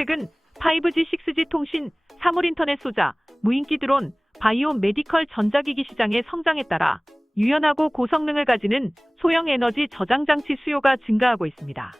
최근 5G, 6G 통신, 사물인터넷 소자, 무인기 드론, 바이오 메디컬 전자기기 시장의 성장에 따라 유연하고 고성능을 가지는 소형 에너지 저장 장치 수요가 증가하고 있습니다.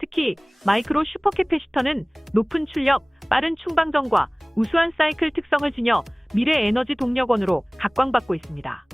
특히 마이크로 슈퍼캐패시터는 높은 출력, 빠른 충방전과 우수한 사이클 특성을 지녀 미래 에너지 동력원으로 각광받고 있습니다.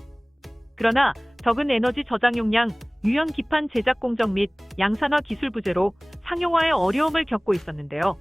그러나 적은 에너지 저장 용량, 유연 기판 제작 공정 및 양산화 기술 부재로 상용화에 어려움을 겪고 있었는데요.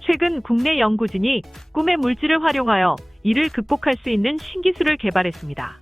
최근 국내 연구진이 꿈의 물질을 활용하여 이를 극복할 수 있는 신기술을 개발했습니다.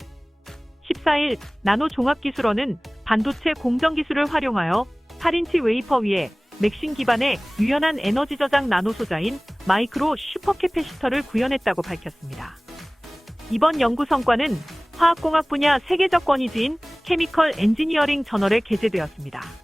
14일 나노종합기술원은 반도체 공정 기술을 활용하여 8인치 웨이퍼 위에 맥신 기반의 유연한 에너지 저장 나노 소자인 마이크로 슈퍼캐패시터를 구현했다고 밝혔습니다. 이번 연구 성과는 화학공학 분야 세계적 권위지인 케미컬 엔지니어링 저널에 게재되었습니다.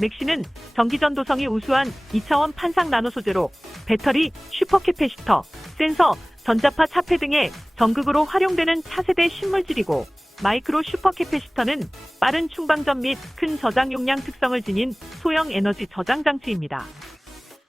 맥시는 전기전 도성이 우수한 2차원 판상 나노 소재로 배터리, 슈퍼캐패시터, 센서, 전자파 차폐 등의 전극으로 활용되는 차세대 신물질이고 마이크로 슈퍼캐패시터는 빠른 충방전 및 큰 저장 용량 특성을 지닌 소형 에너지 저장 장치입니다.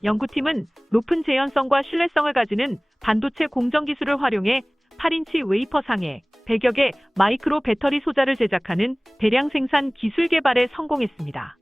연구팀은 높은 재현성과 신뢰성을 가지는 반도체 공정 기술을 활용해 8인치 웨이퍼 상에 100여 개 마이크로 배터리 소자를 제작하는 대량 생산 기술 개발에 성공했습니다.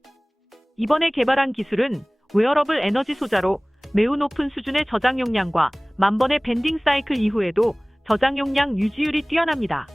이번에 개발한 기술은 웨어러블 에너지 소자로 매우 높은 수준의 저장 용량과 만 번의 밴딩 사이클 이후에도 저장 용량 유지율이 뛰어납니다.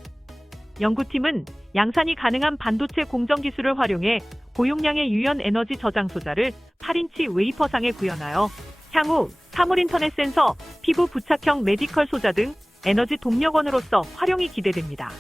연구팀은 양산이 가능한 반도체 공정 기술을 활용해 고용량의 유연 에너지 저장 소자를 8인치 웨이퍼상에 구현하여 향후 사물 인터넷 센서, 피부 부착형 메디컬 소자 등 에너지 동력원으로서 활용이 기대됩니다.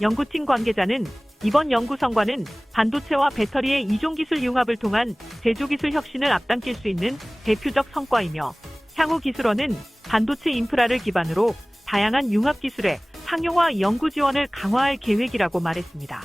연구팀 관계자는 이번 연구 성과는 반도체와 배터리의 이종 기술 융합을 통한 제조 기술 혁신을 앞당길 수 있는 대표적 성과이며 향후 기술원은 반도체 인프라를 기반으로 다양한 융합 기술의 상용화 연구 지원을 강화할 계획이라고 말했습니다.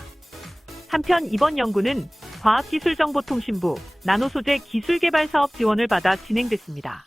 한편 이번 연구는 과학기술정보통신부 나노소재 기술개발 사업 지원을 받아 진행됐습니다.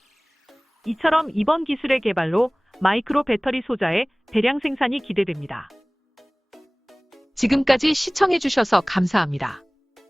이처럼 이번 기술의 개발로 마이크로 배터리 소자의 대량 생산이 기대됩니다. 지금까지 시청해주셔서 감사합니다.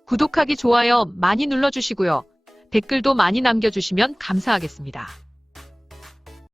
구독하기, 좋아요 많이 눌러주시고요. 댓글도 많이 남겨주시면 감사하겠습니다.